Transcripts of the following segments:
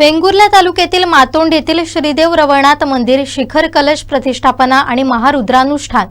वेंगुर्ला तालुक्यातील मातोंड येथील श्रीदेव रवळनाथ मंदिर शिखर कलश प्रतिष्ठापना आणि महारुद्रानुष्ठान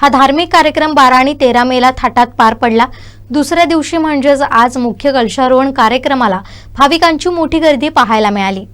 हा धार्मिक कार्यक्रम बारा आणि तेरा मेला थाटात पार पडला. दुसऱ्या दिवशी म्हणजेच आज मुख्य कलशारोहण कार्यक्रमाला भाविकांची मोठी गर्दी पाहायला मिळाली.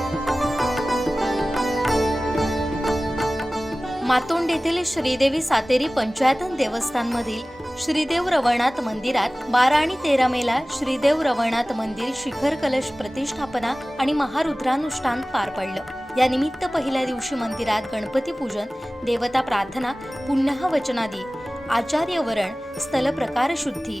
येथील श्रीदेवी सातेरी पंचायतन देवस्थानमधील श्रीदेव रवळनाथ मंदिरात बारा आणि तेरा मेला श्रीदेव रवळनाथ मंदिर शिखर कलश प्रतिष्ठापना आणि महारुद्रानुष्ठान पार पडलं. या निमित्त पहिल्या दिवशी मंदिरात गणपती पूजन देवता प्रार्थना पुन्हा वचनादी आचार्यवरण स्थल प्रकार शुद्धी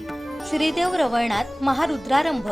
श्रीदेव रवळनाथ महारुद्रारंभ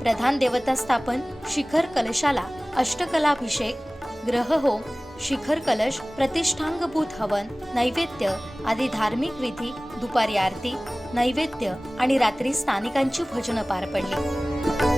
प्रधान देवता स्थापन शिखर कलशाला अष्टकलाभिषेक ग्रहहोम शिखर कलश प्रतिष्ठांगभूत हवन नैवेद्य आदी धार्मिक विधी दुपारी आरती नैवेद्य आणि रात्री स्थानिकांची भजनं पार पडली.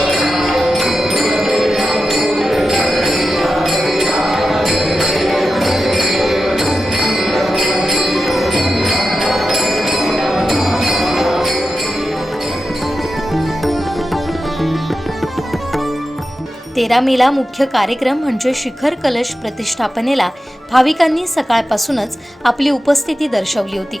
तेरा मेला मुख्य कार्यक्रम म्हणजे शिखर कलश प्रतिष्ठापनेला भाविकांनी सकाळपासूनच आपली उपस्थिती दर्शवली होती.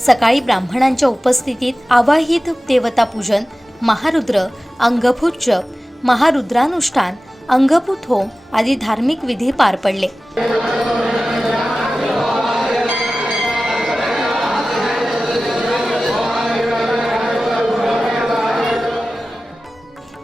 सकाळी ब्राह्मणांच्या उपस्थितीत आवाहित देवता पूजन महारुद्र अंगभूत जप महारुद्रानुष्ठान अंगभूत होम आदी धार्मिक विधी पार पडले.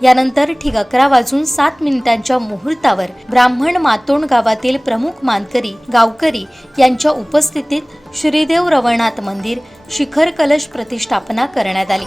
यानंतर ठीक अकरा वाजून सात मिनिटांच्या मुहूर्तावर ब्राह्मण मातोंड गावातील प्रमुख मानकरी गावकरी यांच्या उपस्थितीत श्रीदेव रवळनाथ मंदिर शिखर कलश प्रतिष्ठापना करण्यात आली.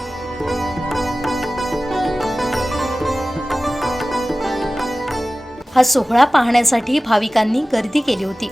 हा सोहळा पाहण्यासाठी भाविकांनी गर्दी केली होती.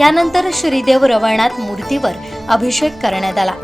यानंतर श्रीदेव रवळनाथ मूर्तीवर अभिषेक करण्यात आला.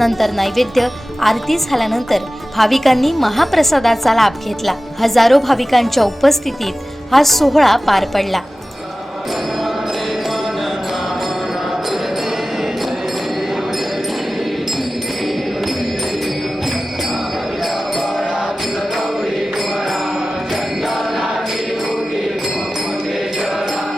नंतर नैवेद्य आरती झाल्यानंतर भाविकांनी महाप्रसादाचा लाभ घेतला. हजारो भाविकांच्या उपस्थितीत हा सोहळा पार पडला.